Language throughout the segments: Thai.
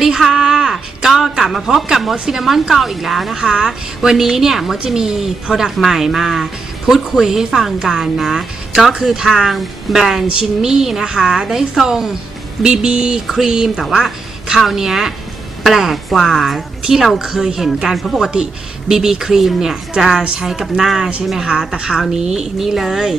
วัสดีค่ะ ก็กลับมาพบกับมดซินนามอนกอลอีกแล้วนะคะ วันนี้เนี่ยมดจะมี Product ใหม่มาพูดคุยให้ฟังกันนะ ก็คือทางแบรนด์ชินมี่นะคะ ได้ส่ง BB ครีมแต่ว่าคราวนี้แปลกกว่าที่เราเคยเห็นกัน เพราะปกติ BB ครีมเนี่ยจะใช้กับหน้าใช่ไหมคะ แต่คราวนี้นี่เลย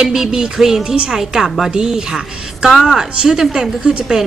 เป็น BB ครีมที่ใช้กับบอดี้ค่ะ ก็ชื่อเต็มๆก็คือจะเป็น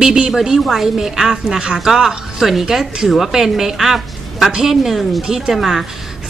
BB Body White Makeup นะคะ ก็ส่วนนี้ก็ถือว่าเป็นเมคอัพประเภทหนึ่งที่จะมา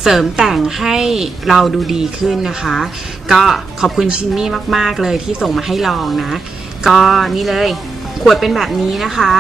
เสริมแต่งให้เราดูดีขึ้นนะคะ ก็ขอบคุณชินมี่มากๆเลยที่ส่งมาให้ลองนะ ก็นี่เลยขวดเป็นแบบนี้นะคะ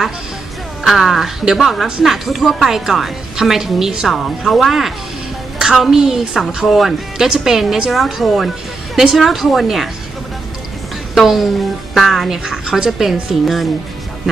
อ่าเดี๋ยวบอกลักษณะทั่ว ๆ ไปก่อนทำไมถึงมี 2 เพราะว่าเขามี 2 โทนก็จะเป็น natural tone natural tone เนี่ย ตรงตาเนี่ยค่ะเขาจะเป็นสีเงิน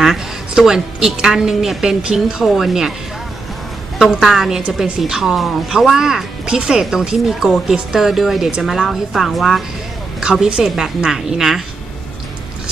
นะ ส่วนอีกอันนึงเนี่ยเป็นพิงโทนเนี่ย ตรงตาเนี่ยจะเป็นสีทอง เพราะว่าพิเศษตรงที่มีโกกิสเตอร์ด้วย เดี๋ยวจะมาเล่าให้ฟังว่าเขาพิเศษแบบไหนนะ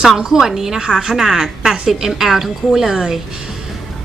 สองขวดนี้นะคะ ขนาด 80 ml ทั้งคู่เลย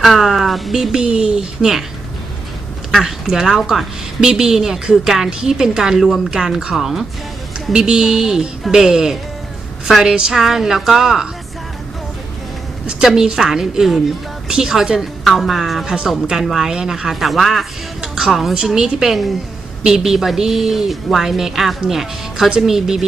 เอ่อ BB เนี่ย อะ เดี๋ยวเล่าก่อน BB เนี่ย คือการที่เป็นการรวมกันของ BB Base Foundation แล้วก็จะมีสารอื่นๆ ที่เขาจะเอามาผสมกันไว้นะคะ แต่ว่าของชินมี่ที่เป็น BB Body White Makeup เนี่ย เขาจะมี BB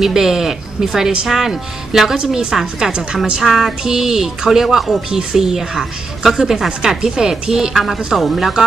มีเบสมี Foundation แล้วก็จะมีสารสกัดจากธรรมชาติที่เขาเรียกว่า OPC อะค่ะ ก็คือเป็นสารสกัดพิเศษที่เอามาผสมแล้วก็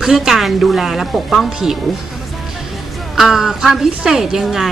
เพื่อการดูแลและปกป้องผิว ความพิเศษยังไง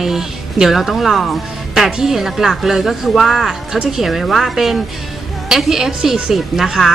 เดี๋ยวเราต้องลอง แต่ที่เห็นหลักๆเลยก็คือว่าเขาจะเขียนไว้ว่าเป็น SPF 40 นะคะ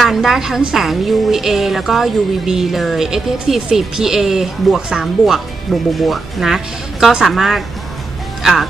กันได้ทั้งแสง UVA แล้วก็ UVB เลย SPF 40 PA บวก 3 บวก บวกบวกบวกนะ ก็สามารถ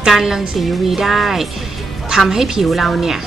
การรังสี UV ได้ทำให้ผิวเราเนี่ย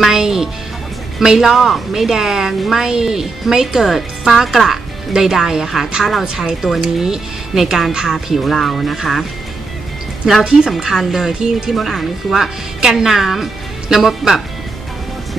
ไม่ไม่ลอก ไม่แดง ไม่ไม่เกิดฝ้ากระ ใดๆอะคะ่ะถ้าเราใช้ตัวนี้ในการทาผิวเรานะคะแล้วที่สำคัญเลยที่ที่มดอ่านก็คือว่ากันน้ำแล้วมดแบบ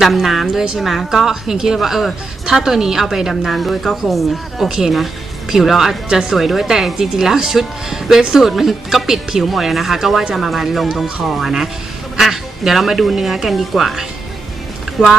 ดำน้ำด้วยใช่ไหมก็ยังคิดว่าเออ ถ้าตัวนี้เอาไปดำน้ำด้วยก็คงโอเคนะผิวเราอาจจะสวยด้วยแต่จริงๆแล้วชุดเวสสูตรมันก็ปิดผิวหมดแล้วนะคะ ก็ว่าจะมาบันลงตรงคอนะอะเดี๋ยวเรามาดูเนื้อกันดีกว่า ว่า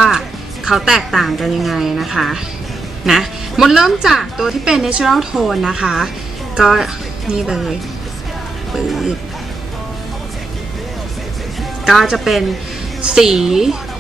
เขาแตกต่างกันยังไงนะคะ นะมดเริ่มจากตัวที่เป็น natural tone นะคะ ก็นี่เลยปืดก็จะเป็นสี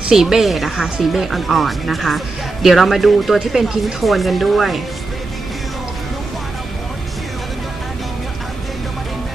สีเบจนะคะ สีเบจอ่อนๆนะคะ เดี๋ยวเรามาดูตัวที่เป็นพิงโทนกันด้วย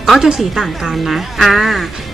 ก็จะสีต่างกันนะ อ่า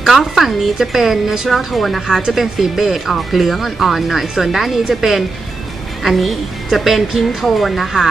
ก็ฝั่งนี้จะเป็น natural tone นะคะ จะเป็นสีเบจออกเหลืองอ่อนๆหน่อย ส่วนด้านนี้จะเป็น อันนี้จะเป็นพิงโทนนะคะ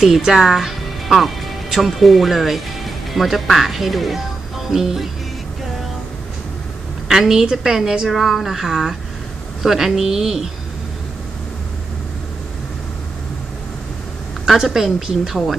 สีจะออกชมพูเลยมจะปาดให้ดู นี่ อันนี้จะเป็น natural นะคะ ส่วนอันนี้ ก็จะเป็นพิงโทน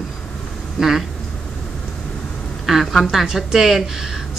นะอ่าความต่างชัดเจน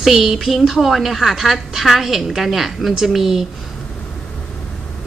สีพิงโทนเนี่ยค่ะ ถ้าถ้าเห็นกันเนี่ย มันจะมี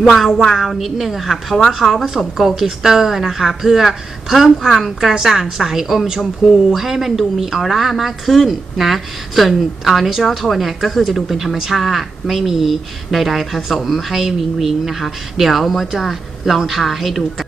วาววาวนิดนึงค่ะ เพราะว่าเขาผสมโกลกิสเตอร์นะคะ เพื่อเพิ่มความกระจ่างใสอมชมพูให้มันดูมีออร่ามากขึ้นนะ ส่วนเอ่อ natural tone เนี่ย ก็คือจะดูเป็นธรรมชาติ ไม่มีใด ๆ ผสมให้วิงวิงนะคะ เดี๋ยวมดจะลองทาให้ดูกัน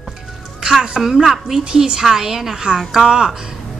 ค่ะสำหรับวิธีใช้นะคะ ก็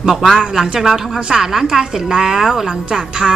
บอกว่าหลังจากเราทำความสะอาดร่างกายเสร็จแล้ว หลังจากทา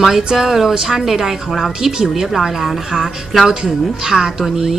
มอยเจอร์โลชั่นใด ๆ ของเราที่ผิวเรียบร้อยแล้วนะคะ เราถึงทาตัวนี้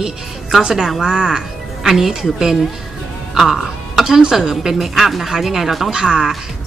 ก็แสดงว่าอันนี้ถือเป็นออปชั่นเสริมเป็นเมคอัพนะคะ ยังไงเราต้องทา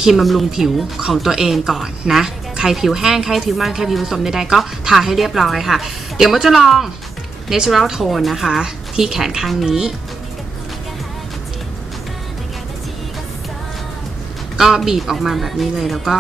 ครีมบำรุงผิวของตัวเองก่อนนะ ใครผิวแห้ง ใครผิวมันใครผิวสมใดๆก็ทาให้เรียบร้อยค่ะ เดี๋ยวมจะลอง natural tone นะคะ ที่แขนข้างนี้ ก็บีบออกมาแบบนี้เลยแล้วก็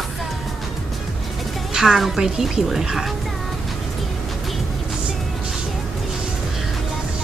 ทาลงไปที่ผิวเลยค่ะ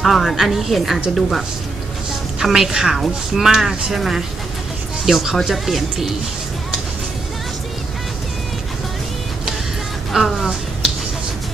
อ่าอันนี้เห็นอาจจะดูแบบทำไมขาวมากใช่ไหมเดี๋ยวเขาจะเปลี่ยนสี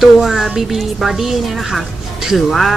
ตัว BB Body เนี่ยนะคะ ถือว่า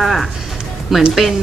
เหมือนเป็น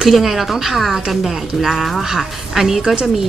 คือยังไงเราต้องทากันแดดอยู่แล้วค่ะ อันนี้ก็จะมี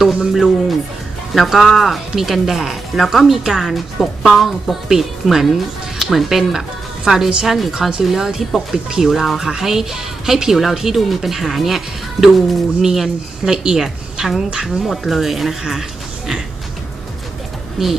ตัวบำรุง แล้วก็มีกันแดด แล้วก็มีการปกป้องปกปิดเหมือนเหมือนเป็นแบบฟาวเดชั่นหรือคอนซีลเลอร์ที่ปกปิดผิวเราค่ะ ให้ให้ผิวเราที่ดูมีปัญหาเนี่ย ดูเนียนละเอียดทั้งทั้งหมดเลยนะคะอะนี่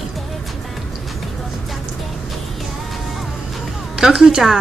ก็คือจะ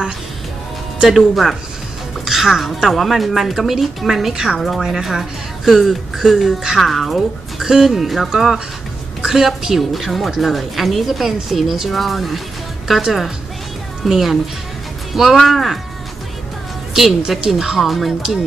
จะดูแบบขาวแต่ว่ามันมันก็ไม่ได้มันไม่ขาวลอยนะคะ คือคือขาว ขึ้น แล้วก็เคลือบผิวทั้งหมดเลย อันนี้จะเป็นสี natural นะ ก็จะเนียน ว่าว่ากลิ่นจะกลิ่นหอมเหมือนกลิ่น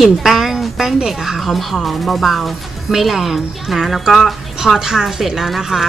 กลิ่นแป้งแป้งเด็กอะค่ะหอมหอมเบาๆ ไม่แรงนะ แล้วก็พอทาเสร็จแล้วนะคะ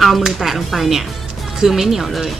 เอามือแตะลงไปเนี่ย คือไม่เหนียวเลย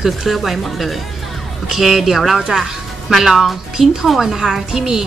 คือเคลือบไว้หมดเลย โอเค เดี๋ยวเราจะมาลองพิงโทนนะคะ ที่มี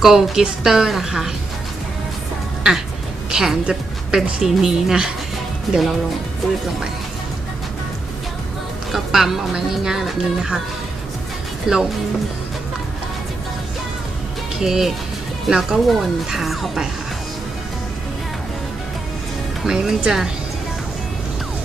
โกลกิสเตอร์นะคะ แขนจะเป็นสีนี้นะ เดี๋ยวเราลงปืดลงไป ก็ปั๊มออกมาง่ายๆแบบนี้นะคะ ลง โอเค แล้วก็วนทาเข้าไปค่ะ ไหมมันจะ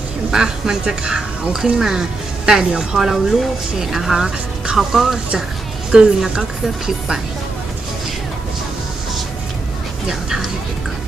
เห็นปะมันจะขาวขึ้นมา แต่เดี๋ยวพอเราลูบเสร็จนะคะ เขาก็จะกลืนแล้วก็เคลือบผิวไป เดี๋ยวทาให้ผิวก่อน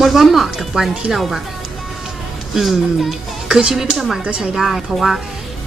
มดว่าเหมาะกับวันที่เราแบบ อืม คือชีวิตประจำวันก็ใช้ได้ เพราะว่า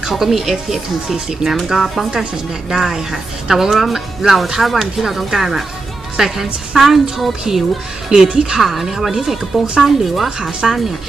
เขาก็มี SPF ถึง 40 นะ มันก็ป้องกันแสงแดดได้ค่ะ แต่ว่าว่าเราถ้าวันที่เราต้องการแบบใส่แขนสั้นโชว์ผิว หรือที่ขาเนี่ยค่ะวันที่ใส่กระโปรงสั้นหรือว่าขาสั้นเนี่ย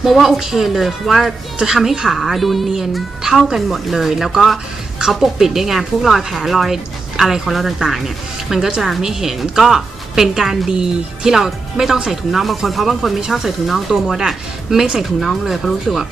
โมว่าโอเคเลย เพราะว่าจะทำให้ขาดูเนียนเท่ากันหมดเลย แล้วก็เขาปกปิดด้วยไงพวกรอยแผลรอยอะไรของเราต่างๆ เนี่ย มันก็จะไม่เห็นก็ เป็นการดีที่เราไม่ต้องใส่ถุงน่องบางคนเพราะบางคนไม่ชอบใส่ถุงน่องตัวมดอะไม่ใส่ถุงน่องเลยเพราะรู้สึกว่า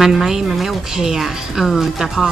มันไม่มันไม่โอเคอะเออแต่พอ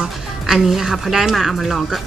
อันนี้นะคะพอได้มาเอามาลองก็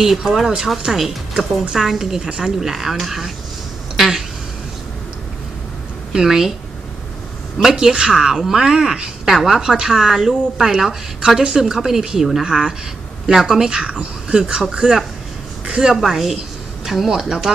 ดี เพราะว่าเราชอบใส่กระโปรงสั้นกางเกงขาสั้นอยู่แล้วนะคะอะเห็นไหมเมื่อกี้ขาวมาก แต่ว่าพอทาลูบไปแล้วเขาจะซึมเข้าไปในผิวนะคะ แล้วก็ไม่ขาวคือเขาเคลือบเคลือบไว้ทั้งหมดแล้วก็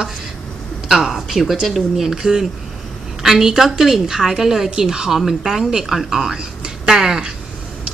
ผิวก็จะดูเนียนขึ้น อันนี้ก็กลิ่นคล้ายกันเลยกลิ่นหอมเหมือนแป้งเด็กอ่อนๆ แต่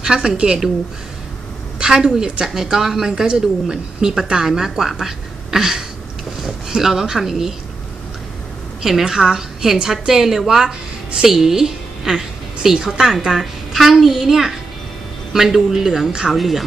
ถ้าสังเกตดู ถ้าดูจากในกล้องมันก็จะดูเหมือนมีประกายมากกว่าปะ่ะเราต้องทำอย่างนี้ เห็นไหมคะ เห็นชัดเจนเลยว่า สีอะสีเขาต่างกัน ข้างนี้เนี่ย มันดูเหลืองขาวเหลือง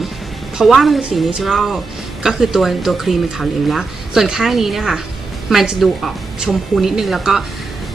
เพราะว่ามันเป็นสี natural ก็คือตัวตัวครีมเป็นขาวเหลืองแล้ว ส่วนข้างนี้เนี่ยค่ะ มันจะดูออกชมพูนิดนึงแล้วก็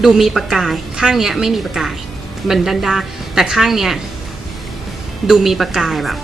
ดูมีประกาย ข้างเนี้ยไม่มีประกายมันด้านด้าแต่ข้างเนี้ยดูมีประกายแบบ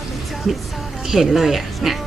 เห็นเลยอะ่ะเนี่ย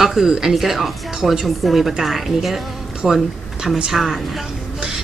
ก็คืออันนี้ก็ออกโทนชมพูมีประกาย อันนี้ก็โทนธรรมชาตินะ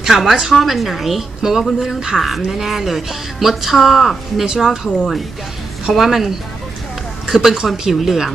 ถามว่าชอบอันไหนมดว่าเพื่อนๆต้องถามแน่ๆเลย มดชอบ natural tone เพราะว่ามันคือเป็นคนผิวเหลือง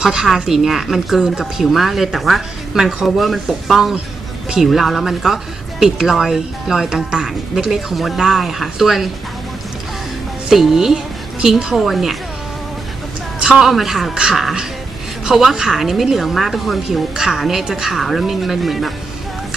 พอทาสีเนี่ยมันกลืนกับผิวมากเลยแต่ว่ามัน cover มันปกป้อง ผิวเราแล้วมันก็ปิดรอยรอยต่างๆ เล็กๆของมดได้ค่ะ ส่วนสีพิงโทนเนี่ย ชอบเอามาทาขา เพราะว่าขาเนี่ยไม่เหลืองมากเป็นคนผิวขาเนี่ยจะขาวแล้วมันมันเหมือนแบบ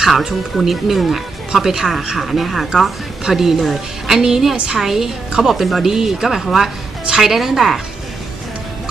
ขาวชมพูนิดนึงอะ่ะพอไปทาขาเนี่ยค่ะ ก็พอดีเลย อันนี้เนี่ยใช้เขาบอกเป็นบอดี้ก็หมายความว่าใช้ได้ตั้งแต่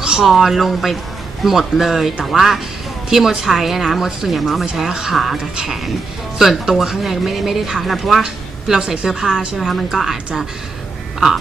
คอลงไปหมดเลย แต่ว่า ที่มดใช้นะมดส่วนใหญ่มดเอามาใช้ขากับแขน ส่วนตัวข้างในก็ไม่ได้ไม่ได้ทาแล้วเพราะว่าเราใส่เสื้อผ้าใช่ไหมคะมันก็อาจจะ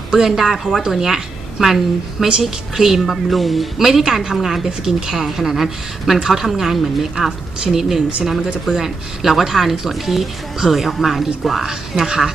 เปื้อนได้ เพราะว่าตัวเนี้ยมันไม่ใช่ครีมบำรุง ไม่ได้การทำงานเป็นสกินแคร์ขนาดนั้น มันเขาทำงานเหมือนเมคอัพชนิดหนึ่งฉะนั้นมันก็จะเปื้อน เราก็ทาในส่วนที่เผยออกมาดีกว่านะคะ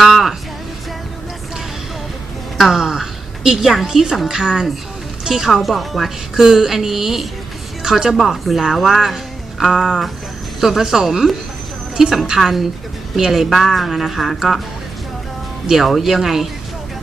ก็เอ่ออีกอย่างที่สำคัญที่เขาบอกไว้คืออันนี้ เขาจะบอกอยู่แล้วว่าส่วนผสมที่สำคัญมีอะไรบ้างนะคะ ก็เดี๋ยวยังไง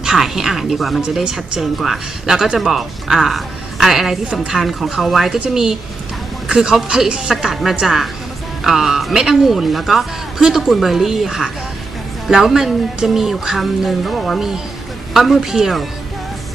ถ่ายให้อ่านดีกว่า มันจะได้ชัดเจนกว่า แล้วก็จะบอกออะไรอะไรที่สำคัญของเขาไว้ก็จะมีคือเขาสกัดมาจากเม็ดองุ่นแล้วก็พืชตระกูลเบอร์รี่ค่ะ แล้วมันจะมีอยู่คำหนึ่งเขาบอกว่ามีออม o เพียว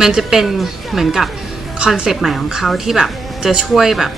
มันจะเป็นเหมือนกับคอนเซปต์ใหม่ของเขาที่แบบ จะช่วยแบบ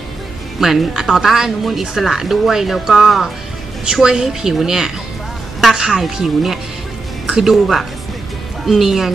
เหมือนต่อต้านอนุมูลอิสระด้วย แล้วก็ช่วยให้ผิวเนี่ย ตาข่ายผิวเนี่ย คือดูแบบเนียน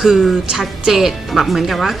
คือชัดเจนแบบเหมือนกับว่า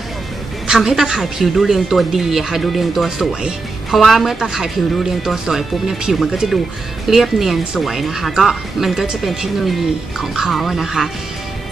ทำให้ตาข่ายผิวดูเรียงตัวดีอะค่ะดูเรียงตัวสวย เพราะว่าเมื่อตาข่ายผิวดูเรียงตัวสวยปุ๊บเนี่ยผิวมันก็จะดูเรียบเนียนสวยนะคะ ก็มันก็จะเป็นเทคโนโลยีของเขาอะนะคะ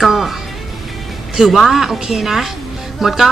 ก็ถือว่าโอเคนะมดก็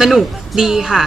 สนุกดีค่ะ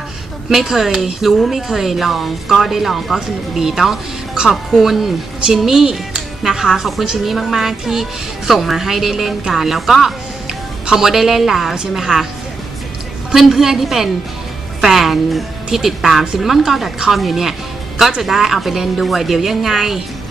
ไม่เคยรู้ไม่เคยลอง ก็ได้ลองก็สนุกดีต้องขอบคุณชินมี่นะคะ ขอบคุณชินมี่มาก ๆ ที่ส่งมาให้ได้เล่นกัน แล้วก็พอมดได้เล่นแล้วใช่ไหมคะเพื่อน ๆ ที่เป็นแฟนที่ติดตาม c i n n a m o n g o c o m อยู่เนี่ย ก็จะได้เอาไปเล่นด้วย เดี๋ยวยังไง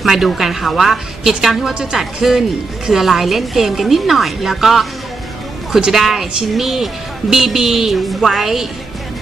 มาดูกันค่ะว่ากิจกรรมที่ว่าจะจัดขึ้น คืออะไรเล่นเกมกันนิดหน่อย แล้วก็คุณจะได้ชินนี่ BB White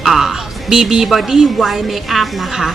อ่า BB Body White Makeup นะคะ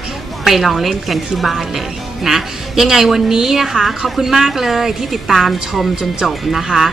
ไปลองเล่นกันที่บ้านเลยนะ ยังไงวันนี้นะคะ ขอบคุณมากเลยที่ติดตามชมจนจบนะคะ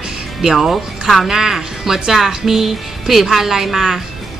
เดี๋ยวคราวหน้าหมดจะมีผลิตภัณฑ์อะไรมา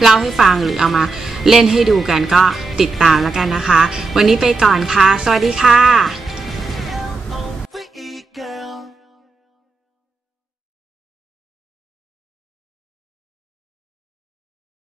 เล่าให้ฟังหรือเอามาเล่นให้ดูกันก็ติดตามแล้วกันนะคะ วันนี้ไปก่อนค่ะ สวัสดีค่ะ